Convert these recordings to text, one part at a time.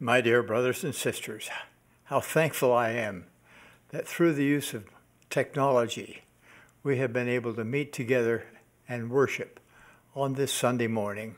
My dear brothers and sisters, how thankful I am that through the use of technology, we have been able to meet together and worship on this Sunday morning.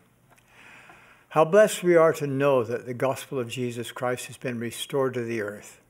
How blessed we are to know that the gospel of Jesus Christ has been restored to the earth.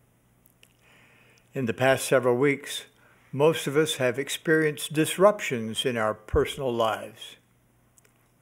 In the past several weeks, most of us have experienced disruptions in our personal lives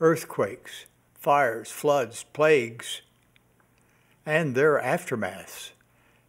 earthquakes, fires, floods, plagues, and their aftermaths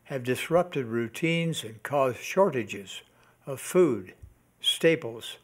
have disrupted routines and caused shortages of food, staples,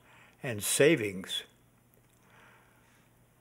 and savings.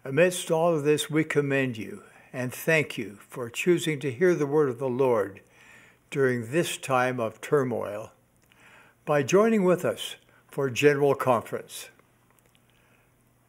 Amidst all of this, we commend you and thank you for choosing to hear the word of the Lord during this time of turmoil by joining with us for General Conference.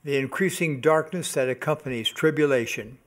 The increasing darkness that accompanies tribulation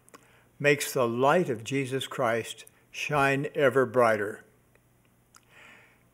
makes the light of Jesus Christ shine ever brighter.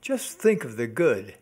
Just think of the good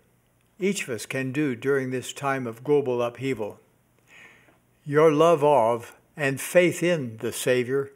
each of us can do during this time of global upheaval. Your love of and faith in the Savior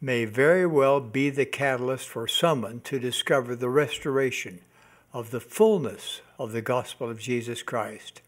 may very well be the catalyst for someone to discover the restoration of the fullness of the gospel of Jesus Christ.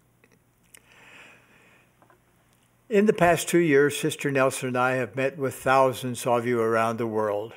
In the past two years, Sister Nelson and I have met with thousands of you around the world.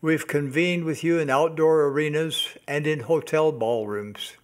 We've convened with you in outdoor arenas and in hotel ballrooms.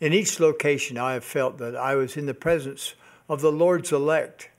In each location, I have felt that I was in the presence of the Lord's elect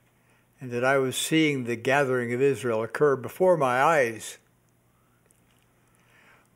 and that I was seeing the gathering of Israel occur before my eyes.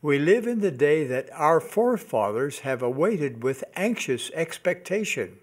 We live in the day that our forefathers have awaited with anxious expectation.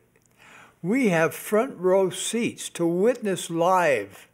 We have front row seats to witness live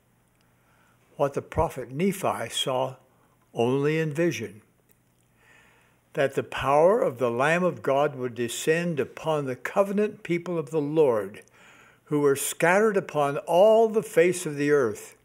what the prophet Nephi saw only in vision that the power of the Lamb of God would descend upon the covenant people of the Lord, who were scattered upon all the face of the earth.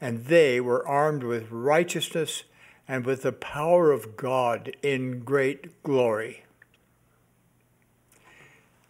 And they were armed with righteousness and with the power of God in great glory.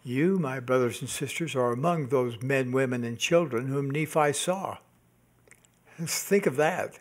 You, my brothers and sisters, are among those men, women, and children whom Nephi saw. think of that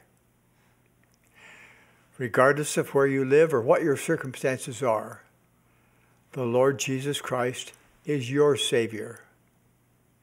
regardless of where you live or what your circumstances are. The Lord Jesus Christ is your Savior,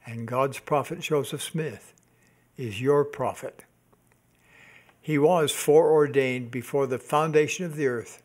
and God's prophet Joseph Smith is your prophet. He was foreordained before the foundation of the earth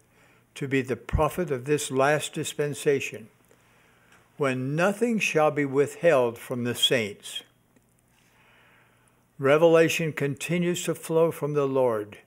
to be the prophet of this last dispensation, when nothing shall be withheld from the saints. Revelation continues to flow from the Lord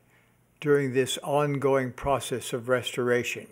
during this ongoing process of restoration.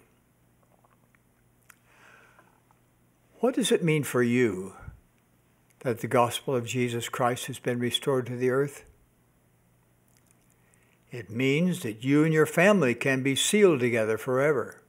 What does it mean for you that the gospel of Jesus Christ has been restored to the earth? It means that you and your family can be sealed together forever.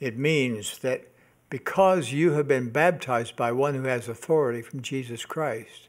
It means that because you have been baptized by one who has authority from Jesus Christ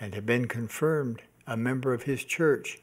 and have been confirmed a member of his church,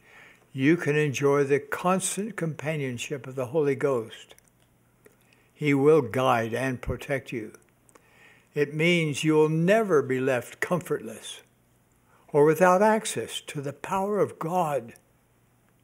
you can enjoy the constant companionship of the Holy Ghost. He will guide and protect you. It means you'll never be left comfortless or without access to the power of God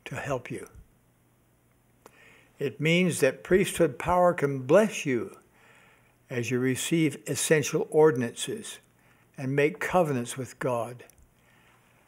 to help you. It means that priesthood power can bless you as you receive essential ordinances and make covenants with God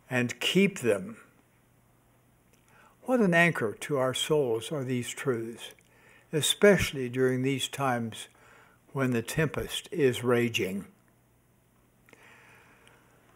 and keep them what an anchor to our souls are these truths, especially during these times when the tempest is raging.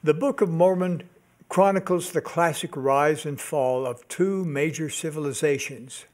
The Book of Mormon chronicles the classic rise and fall of two major civilizations.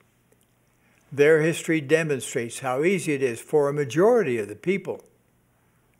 Their history demonstrates how easy it is for a majority of the people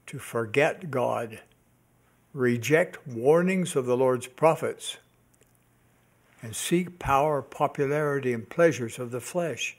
to forget God, reject warnings of the Lord's prophets, and seek power, popularity, and pleasures of the flesh.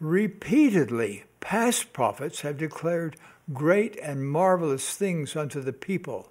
Repeatedly, past prophets have declared great and marvelous things unto the people,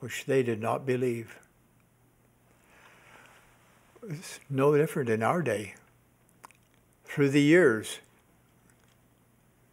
which they did not believe. It's no different in our day. Through the years,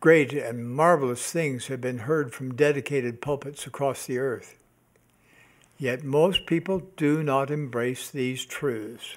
great and marvelous things have been heard from dedicated pulpits across the earth. Yet most people do not embrace these truths,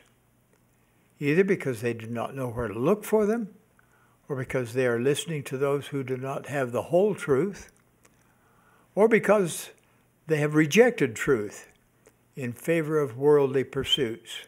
either because they do not know where to look for them, or because they are listening to those who do not have the whole truth, or because they have rejected truth in favor of worldly pursuits.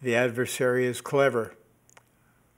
The adversary is clever.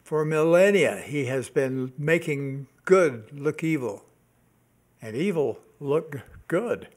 For millennia, he has been making good look evil and evil look good.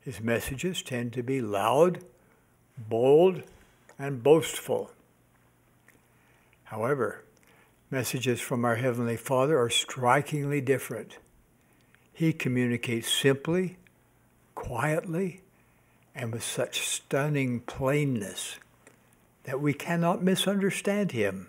His messages tend to be loud, bold, and boastful. However, messages from our Heavenly Father are strikingly different. He communicates simply, quietly, and with such stunning plainness that we cannot misunderstand him.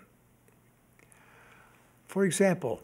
For example,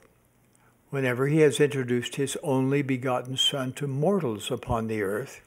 whenever he has introduced his only begotten Son to mortals upon the earth,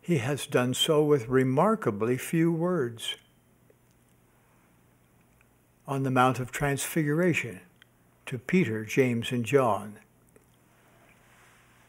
he has done so with remarkably few words. On the Mount of Transfiguration, to Peter, James, and John,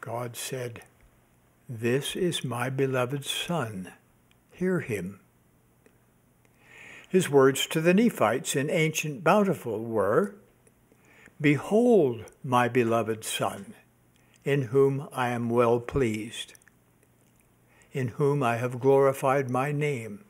God said, This is my beloved Son, hear him. His words to the Nephites in ancient Bountiful were, Behold my beloved Son, in whom I am well pleased, in whom I have glorified my name.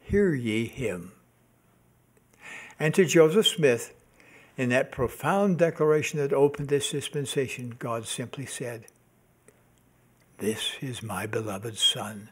Hear ye him. And to Joseph Smith, in that profound declaration that opened this dispensation, God simply said, This is my beloved Son.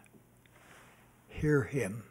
Hear him.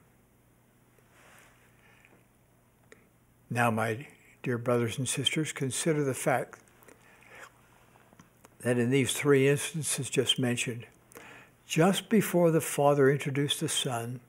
Now, my dear brothers and sisters, consider the fact that in these three instances just mentioned, just before the Father introduced the Son,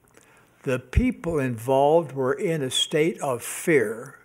the people involved were in a state of fear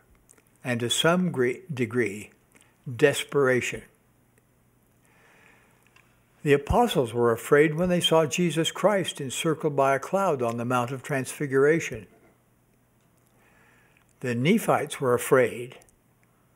and to some great degree, desperation. The apostles were afraid when they saw Jesus Christ encircled by a cloud on the Mount of Transfiguration. The Nephites were afraid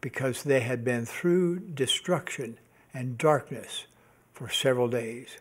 because they had been through destruction and darkness for several days.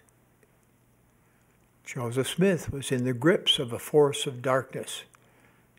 Joseph Smith was in the grips of a force of darkness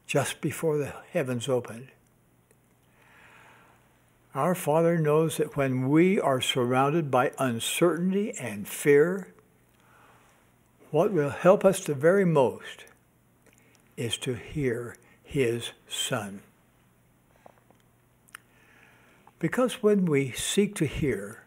just before the heavens opened. Our Father knows that when we are surrounded by uncertainty and fear, what will help us the very most is to hear his Son. Because when we seek to hear,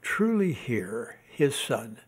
truly hear his Son,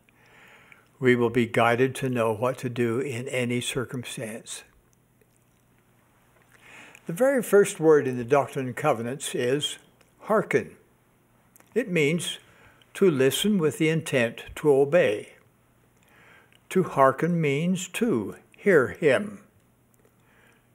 we will be guided to know what to do in any circumstance. The very first word in the Doctrine and Covenants is hearken. It means to listen with the intent to obey. To hearken means to hear him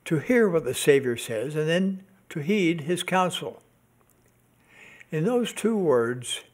to hear what the Savior says and then to heed his counsel. In those two words,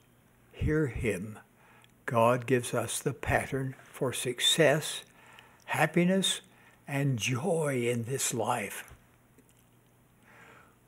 hear him, God gives us the pattern for success, happiness, and joy in this life.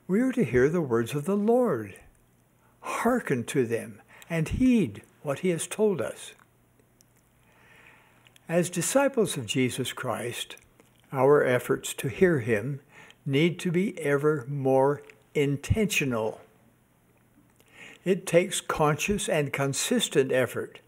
We are to hear the words of the Lord, hearken to them, and heed what he has told us. As disciples of Jesus Christ, our efforts to hear Him need to be ever more intentional. It takes conscious and consistent effort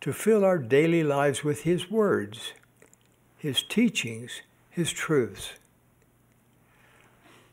to fill our daily lives with His words, His teachings, His truths.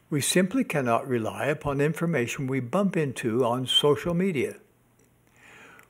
We simply cannot rely upon information we bump into on social media.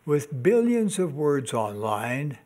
With billions of words online,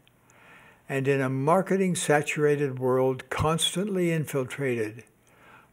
and in a marketing saturated world constantly infiltrated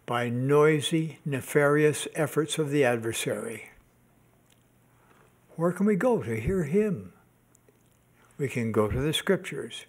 by noisy, nefarious efforts of the adversary. Where can we go to hear him? We can go to the scriptures.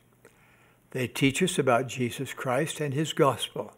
They teach us about Jesus Christ and his gospel,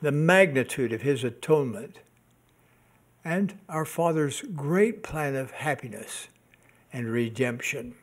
the magnitude of his atonement, and our Father's great plan of happiness and redemption.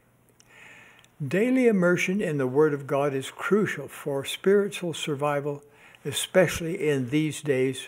Daily immersion in the Word of God is crucial for spiritual survival, especially in these days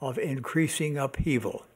of increasing upheaval.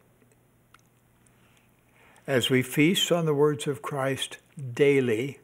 As we feast on the words of Christ daily,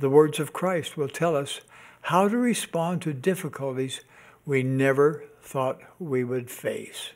the words of Christ will tell us how to respond to difficulties we never thought we would face.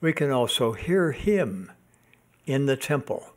We can also hear him in the temple.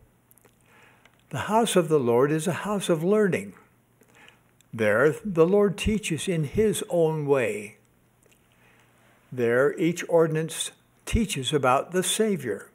The house of the Lord is a house of learning. There, the Lord teaches in his own way. There, each ordinance teaches about the Savior.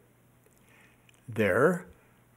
There,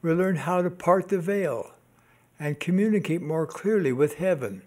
we learn how to part the veil and communicate more clearly with heaven.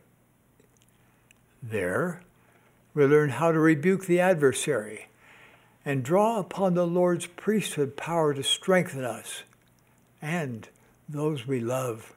There, we learn how to rebuke the adversary and draw upon the Lord's priesthood power to strengthen us and those we love.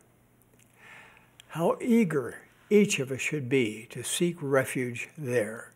How eager each of us should be to seek refuge there.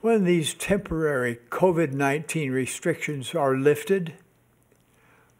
When these temporary COVID 19 restrictions are lifted,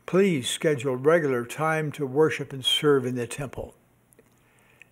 please schedule regular time to worship and serve in the temple.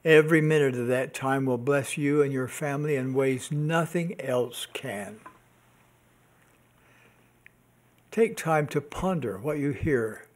Every minute of that time will bless you and your family in ways nothing else can. Take time to ponder what you hear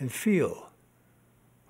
and feel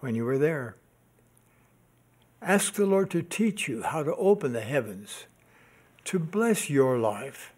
when you are there. Ask the Lord to teach you how to open the heavens, to bless your life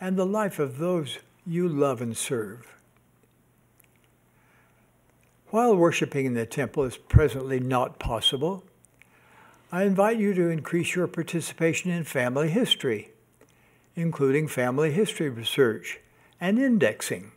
and the life of those you love and serve. While worshiping in the temple is presently not possible, I invite you to increase your participation in family history, including family history research and indexing.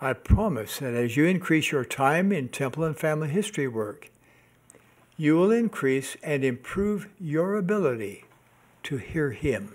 I promise that as you increase your time in temple and family history work, you will increase and improve your ability to hear Him.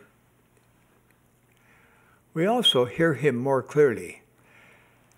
We also hear Him more clearly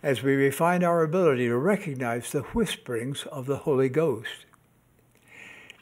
as we refine our ability to recognize the whisperings of the Holy Ghost.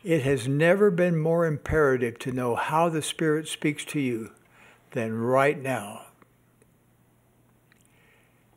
It has never been more imperative to know how the Spirit speaks to you than right now.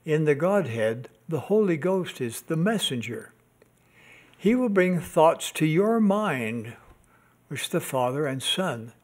In the Godhead, the Holy Ghost is the messenger. He will bring thoughts to your mind which the Father and Son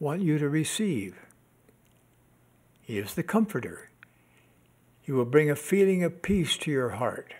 want you to receive. He is the comforter. He will bring a feeling of peace to your heart.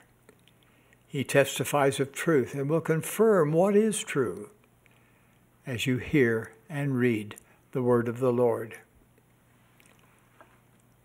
He testifies of truth and will confirm what is true as you hear and read the word of the Lord.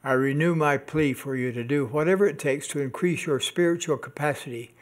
I renew my plea for you to do whatever it takes to increase your spiritual capacity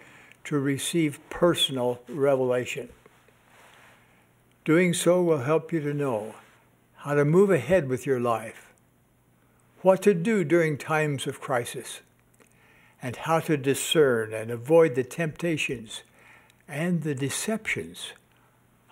to receive personal revelation. Doing so will help you to know how to move ahead with your life, what to do during times of crisis, and how to discern and avoid the temptations and the deceptions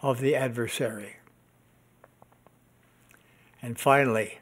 of the adversary. And finally,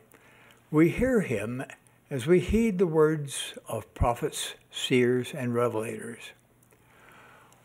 we hear him as we heed the words of prophets, seers, and revelators.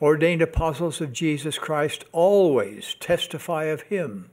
Ordained apostles of Jesus Christ always testify of him.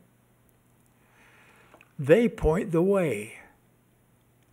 They point the way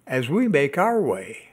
as we make our way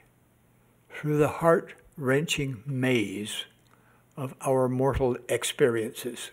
through the heart wrenching maze of our mortal experiences.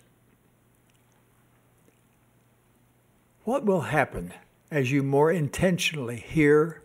What will happen as you more intentionally hear,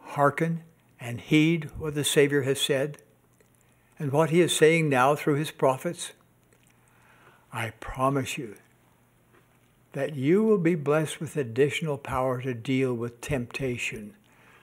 hearken, and heed what the Savior has said and what he is saying now through his prophets? I promise you that you will be blessed with additional power to deal with temptation,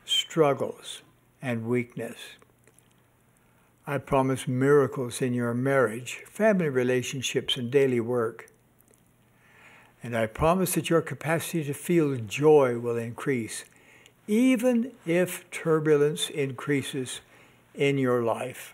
struggles, and weakness. I promise miracles in your marriage, family relationships, and daily work. And I promise that your capacity to feel joy will increase, even if turbulence increases in your life.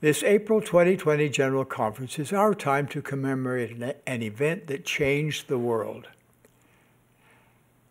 This April 2020 General Conference is our time to commemorate an event that changed the world.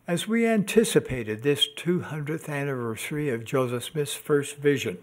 As we anticipated this 200th anniversary of Joseph Smith's first vision,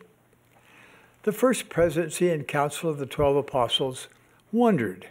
the First Presidency and Council of the Twelve Apostles wondered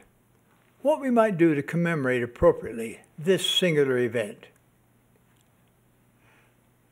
what we might do to commemorate appropriately this singular event.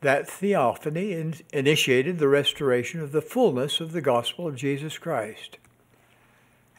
That theophany in- initiated the restoration of the fullness of the gospel of Jesus Christ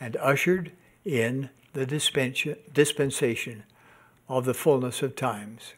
and ushered in the dispensation of the fullness of times.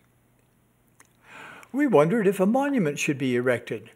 We wondered if a monument should be erected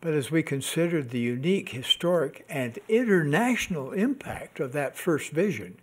But as we considered the unique historic and international impact of that first vision,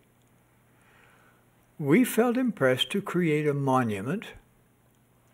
we felt impressed to create a monument,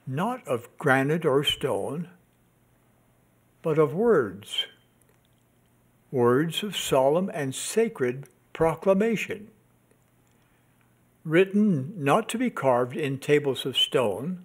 not of granite or stone, but of words, words of solemn and sacred proclamation, written not to be carved in tables of stone,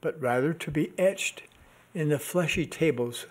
but rather to be etched in the fleshy tables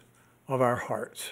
of our hearts.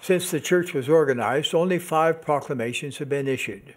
Since the church was organized, only five proclamations have been issued,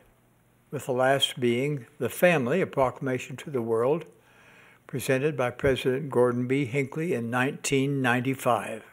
with the last being the family, a proclamation to the world, presented by President Gordon B. Hinckley in 1995.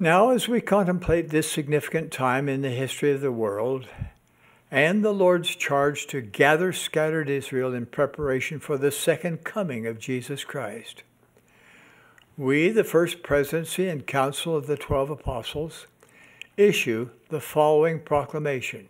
Now, as we contemplate this significant time in the history of the world and the Lord's charge to gather scattered Israel in preparation for the second coming of Jesus Christ. We, the First Presidency and Council of the Twelve Apostles, issue the following proclamation.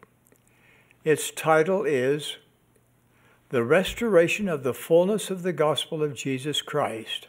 Its title is The Restoration of the Fullness of the Gospel of Jesus Christ,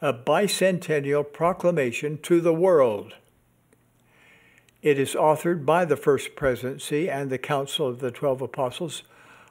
a bicentennial proclamation to the world. It is authored by the First Presidency and the Council of the Twelve Apostles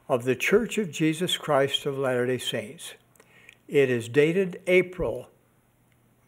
of the Church of Jesus Christ of Latter day Saints. It is dated April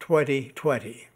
2020.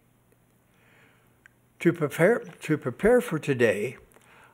To prepare, to prepare for today,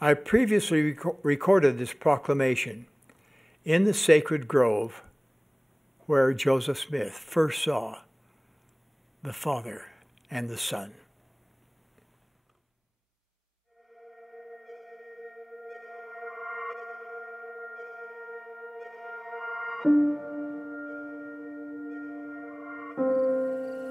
I previously rec- recorded this proclamation in the sacred grove where Joseph Smith first saw the Father and the Son.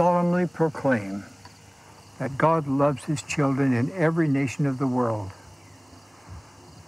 Solemnly proclaim that God loves his children in every nation of the world.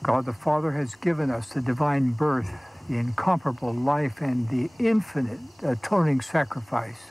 God the Father has given us the divine birth, the incomparable life, and the infinite atoning sacrifice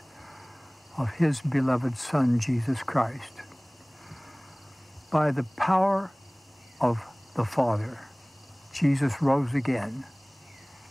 of his beloved Son, Jesus Christ. By the power of the Father, Jesus rose again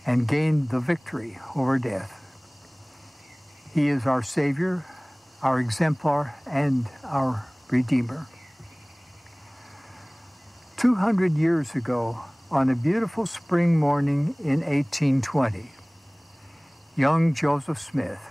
and gained the victory over death. He is our Savior, our exemplar, and our Redeemer. 200 years ago, on a beautiful spring morning in 1820, young Joseph Smith,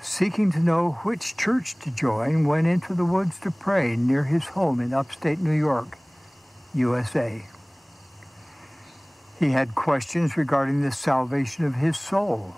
seeking to know which church to join, went into the woods to pray near his home in upstate New York, USA. He had questions regarding the salvation of his soul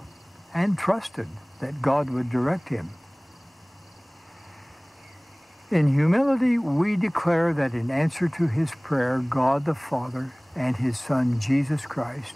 and trusted that God would direct him. In humility, we declare that in answer to his prayer, God the Father and his Son Jesus Christ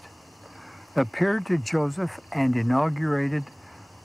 appeared to Joseph and inaugurated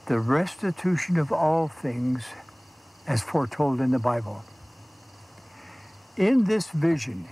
the restitution of all things as foretold in the Bible. In this vision,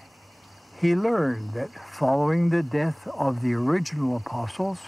he learned that following the death of the original apostles,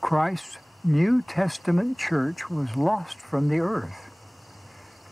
Christ's New Testament church was lost from the earth.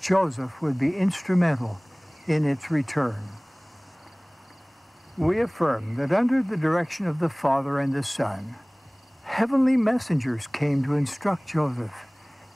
Joseph would be instrumental in its return. We affirm that under the direction of the Father and the Son, heavenly messengers came to instruct Joseph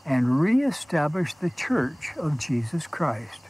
and reestablish the church of Jesus Christ.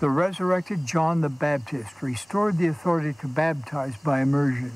The resurrected John the Baptist restored the authority to baptize by immersion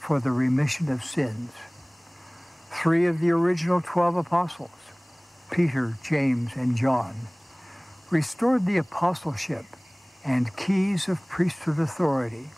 for the remission of sins. Three of the original 12 apostles, Peter, James, and John, restored the apostleship and keys of priesthood authority.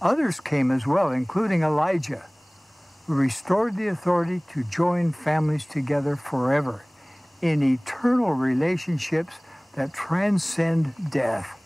Others came as well, including Elijah, who restored the authority to join families together forever in eternal relationships that transcend death.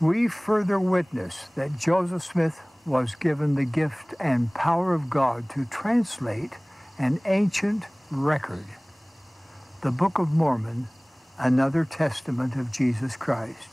We further witness that Joseph Smith was given the gift and power of God to translate an ancient record, the Book of Mormon, another testament of Jesus Christ.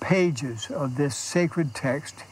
Pages of this sacred text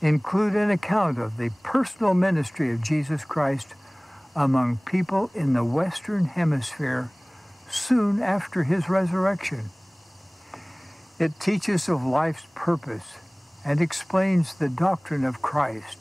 include an account of the personal ministry of Jesus Christ among people in the Western Hemisphere soon after his resurrection. It teaches of life's purpose and explains the doctrine of Christ,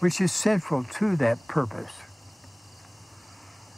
which is central to that purpose.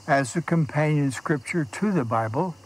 As a companion scripture to the Bible,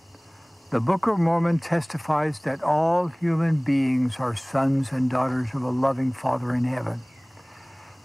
the Book of Mormon testifies that all human beings are sons and daughters of a loving Father in heaven,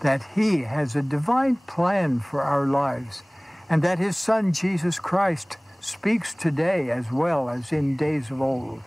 that He has a divine plan for our lives, and that His Son Jesus Christ speaks today as well as in days of old.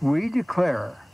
We declare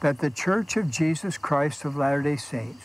that the Church of Jesus Christ of Latter day Saints,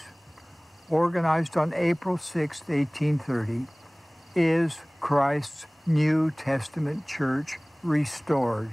organized on April 6, 1830, is Christ's New Testament church restored.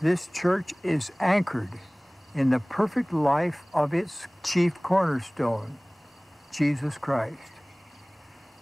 This church is anchored in the perfect life of its chief cornerstone, Jesus Christ,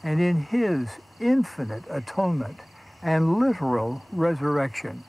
and in his infinite atonement and literal resurrection.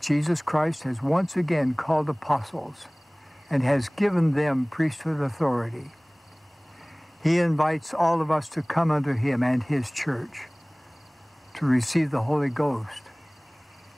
Jesus Christ has once again called apostles and has given them priesthood authority. He invites all of us to come unto him and his church to receive the Holy Ghost,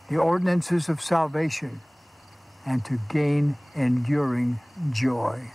the ordinances of salvation, and to gain enduring joy.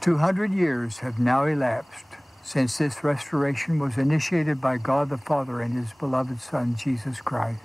200 years have now elapsed since this restoration was initiated by God the Father and his beloved Son, Jesus Christ.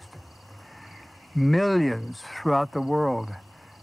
Millions throughout the world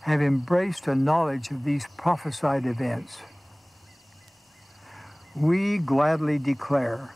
have embraced a knowledge of these prophesied events we gladly declare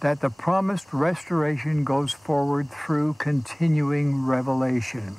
that the promised restoration goes forward through continuing revelation.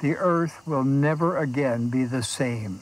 The earth will never again be the same,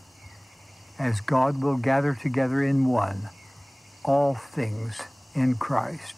as God will gather together in one all things in Christ.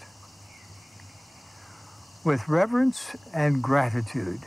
With reverence and gratitude,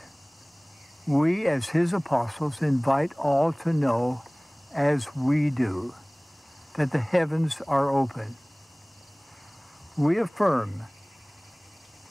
we as his apostles invite all to know as we do that the heavens are open. We affirm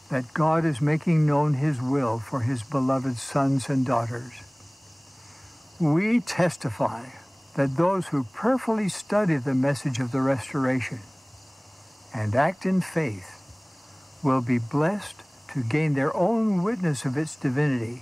that God is making known his will for his beloved sons and daughters. We testify that those who prayerfully study the message of the restoration and act in faith will be blessed to gain their own witness of its divinity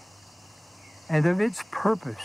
and of its purpose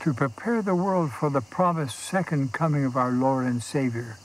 to prepare the world for the promised second coming of our Lord and Savior,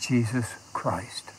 Jesus Christ.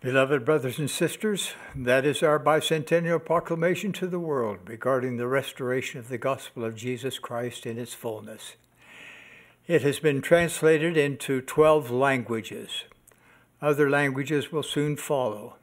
Beloved brothers and sisters, that is our bicentennial proclamation to the world regarding the restoration of the gospel of Jesus Christ in its fullness. It has been translated into 12 languages. Other languages will soon follow.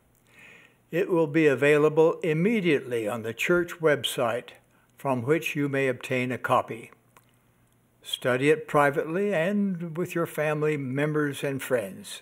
It will be available immediately on the church website from which you may obtain a copy. Study it privately and with your family members and friends.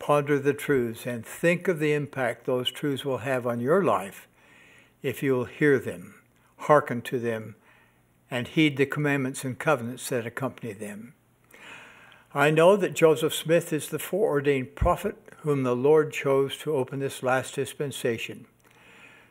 Ponder the truths and think of the impact those truths will have on your life if you'll hear them, hearken to them, and heed the commandments and covenants that accompany them. I know that Joseph Smith is the foreordained prophet whom the Lord chose to open this last dispensation.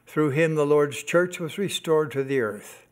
Through him, the Lord's church was restored to the earth.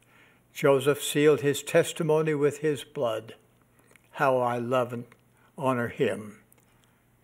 Joseph sealed his testimony with his blood. How I love and honor him.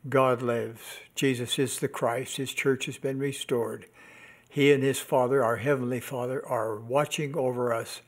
God lives. Jesus is the Christ. His church has been restored. He and his Father, our Heavenly Father, are watching over us.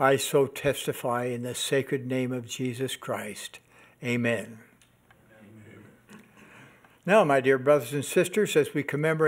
I so testify in the sacred name of Jesus Christ. Amen. Now, my dear brothers and sisters, as we commemorate